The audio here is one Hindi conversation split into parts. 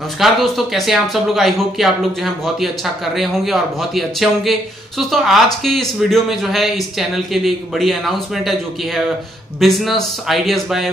नमस्कार दोस्तों, कैसे हैं आप सब लोग? आई होप कि आप लोग जो है बहुत ही अच्छा कर रहे होंगे और बहुत ही अच्छे होंगे। दोस्तों, आज के इस वीडियो में जो है, इस चैनल के लिए एक बड़ी अनाउंसमेंट है, जो कि है business ideas by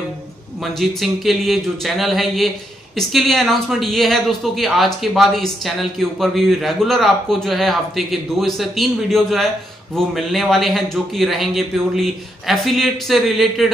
Manjeet Singh के लिए जो चैनल है ये। इसके लिए अनाउंसमेंट ये है दोस्तों कि आज के बाद इस चैनल के ऊपर भी रेगुलर आपको जो है, हफ़्ते के दो से तीन वीडियो जो है, वो मिलने वाले हैं, जो कि रहेंगे प्योरली एफिलिएट से रिलेटेड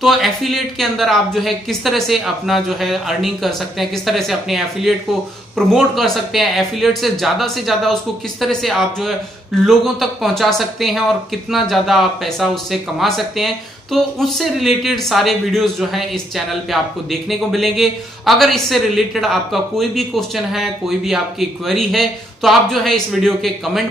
तो एफिलिएट के अंदर आप जो है किस तरह से अपना जो है अर्निंग कर सकते हैं, किस तरह से अपने एफिलिएट को प्रमोट कर सकते हैं एफिलिएट से ज़्यादा से ज़्यादा उसको किस तरह से आप जो है लोगों तक पहुँचा सकते हैं और कितना ज़्यादा आप पैसा उससे कमा सकते हैं। तो उससे रिलेटेड सारे वीडियोस जो हैं इस चैनल पे आपको देखने को मिलेंगे। अगर इससे रिलेटेड आपका कोई भी क्वेश्चन है, कोई भी आपकी क्वेरी है तो आप जो है इस वीडियो के कमेंट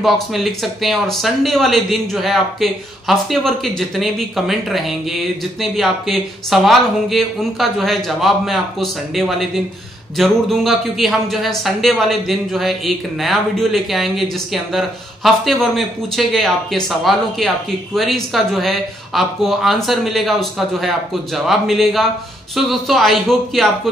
बॉक्स में लिख सकते हैं और संडे वाले दिन जो है आपके हफ़्ते भर के जितने भी कमेंट रहेंगे, जितने भी आपके सवाल होंगे, उनका जो है जवाब मैं आपको संडे वाले दिन ज़रूर दूँगा, क्योंकि हम जो है संडे वाले दिन जो है एक नया वीडियो लेके आएँगे, जिसके अंदर हफ़्ते भर में पूछे गए आपके सवालों के, आपकी क्वेरीज का जो है आपको आंसर मिलेगा, उसका जो है आपको जवाब मिलेगा। सो so, दोस्तों आई होप कि आपको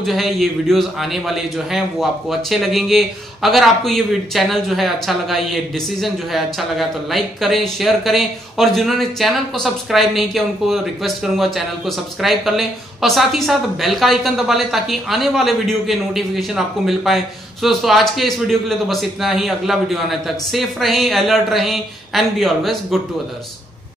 जो है ये वीडियोस आने वाले जो हैं वो आपको अच्छे लगेंगे। अगर आपको ये चैनल जो है अच्छा लगा ये डिसीज़न जो है अच्छा लगा तो लाइक करें शेयर करें। और जिन्होंने चैनल को सब्सक्राइब नहीं किया उनको रिक्वेस्ट करूँगा चैनल को सब्सक्राइब कर लें। और साथ ही साथ बेल का आइकन दबा लें ताकि आने वाले वीडियो के नोटिफिकेशन आपको मिल पाए। सो दोस्तों आज के इस वीडियो के लिए तो बस इतना ही। अगला वीडियो आने तक सेफ़ रहें अलर्ट रहें and be always good to others